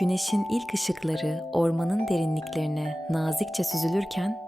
Güneşin ilk ışıkları ormanın derinliklerine nazikçe süzülürken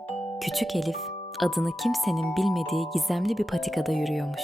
küçük Elif adını kimsenin bilmediği gizemli bir patikada yürüyormuş.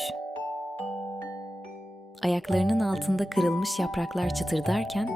Ayaklarının altında kırılmış yapraklar çıtırdarken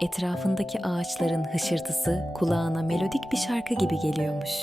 etrafındaki ağaçların hışırtısı kulağına melodik bir şarkı gibi geliyormuş.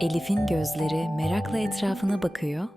Elif'in gözleri merakla etrafına bakıyor.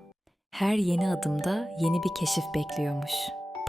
Her yeni adımda yeni bir keşif bekliyormuş.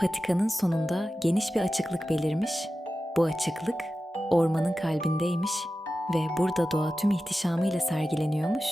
Patikanın sonunda geniş bir açıklık belirmiş. Bu açıklık ormanın kalbindeymiş ve burada doğa tüm ihtişamıyla sergileniyormuş.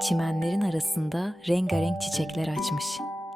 Çimenlerin arasında rengarenk çiçekler açmış.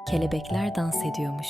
Kelebekler dans ediyormuş.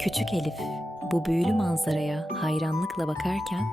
Küçük Elif bu büyülü manzaraya hayranlıkla bakarken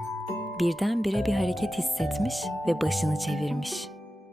birdenbire bir hareket hissetmiş ve başını çevirmiş.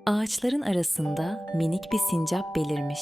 Ağaçların arasında minik bir sincap belirmiş.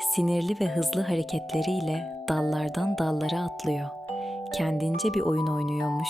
Sinirli ve hızlı hareketleriyle dallardan dallara atlıyor. Kendince bir oyun oynuyormuş.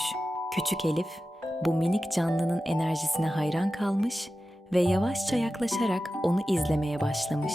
Küçük Elif bu minik canlının enerjisine hayran kalmış ve yavaşça yaklaşarak onu izlemeye başlamış.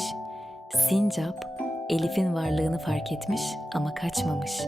Sincap Elif'in varlığını fark etmiş ama kaçmamış.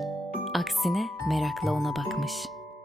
Aksine merakla ona bakmış.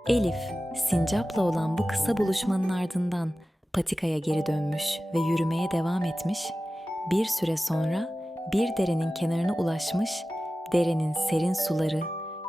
Elif, Sincap'la olan bu kısa buluşmanın ardından patikaya geri dönmüş ve yürümeye devam etmiş. Bir süre sonra bir derenin kenarına ulaşmış, derenin serin suları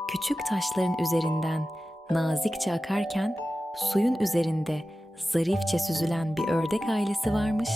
küçük taşların üzerinden nazikçe akarken suyun üzerinde zarifçe süzülen bir ördek ailesi varmış.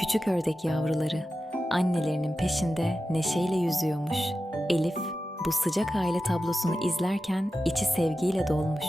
Küçük ördek yavruları annelerinin peşinde neşeyle yüzüyormuş. Elif bu sıcak aile tablosunu izlerken içi sevgiyle dolmuş.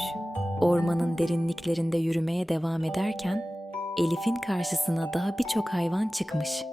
Ormanın derinliklerinde yürümeye devam ederken Elif'in karşısına daha birçok hayvan çıkmış.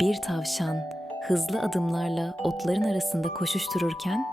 Bir tavşan hızlı adımlarla otların arasında koşuştururken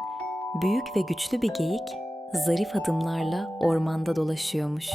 büyük ve güçlü bir geyik zarif adımlarla ormanda dolaşıyormuş.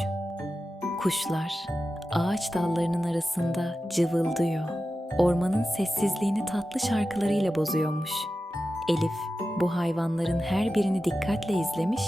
Kuşlar ağaç dallarının arasında cıvıldıyor. Ormanın sessizliğini tatlı şarkılarıyla bozuyormuş. Elif bu hayvanların her birini dikkatle izlemiş,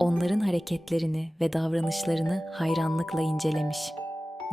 onların hareketlerini ve davranışlarını hayranlıkla incelemiş.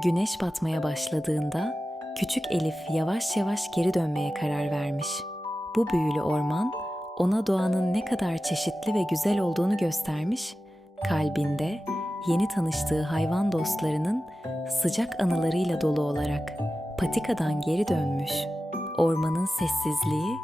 Güneş batmaya başladığında küçük Elif yavaş yavaş geri dönmeye karar vermiş. Bu büyülü orman ona doğanın ne kadar çeşitli ve güzel olduğunu göstermiş, kalbinde yeni tanıştığı hayvan dostlarının sıcak anılarıyla dolu olarak patikadan geri dönmüş. Ormanın sessizliği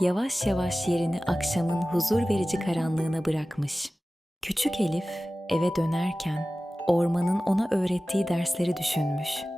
yavaş yavaş yerini akşamın huzur verici karanlığına bırakmış. Küçük Elif eve dönerken ormanın ona öğrettiği dersleri düşünmüş.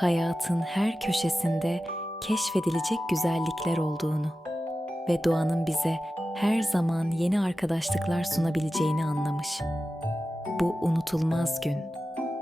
Hayatın her köşesinde keşfedilecek güzellikler olduğunu ve doğanın bize her zaman yeni arkadaşlıklar sunabileceğini anlamış. Bu unutulmaz gün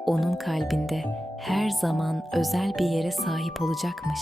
onun kalbinde her zaman özel bir yere sahip olacakmış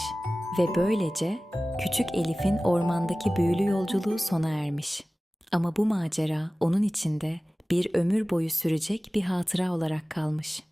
ve böylece küçük Elif'in ormandaki büyülü yolculuğu sona ermiş. Ama bu macera onun içinde bir ömür boyu sürecek bir hatıra olarak kalmış.